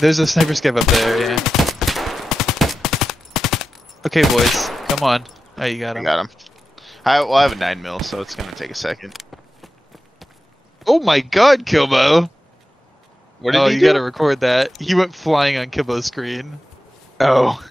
There's a sniper scav up there, yeah. Okay, boys, come on. Oh, you got him. I got him. I well, I have a nine mil, so it's gonna take a second. Oh my god, Kilbo! What did oh, you do? gotta record that. He went flying on Kilbo's screen. Oh.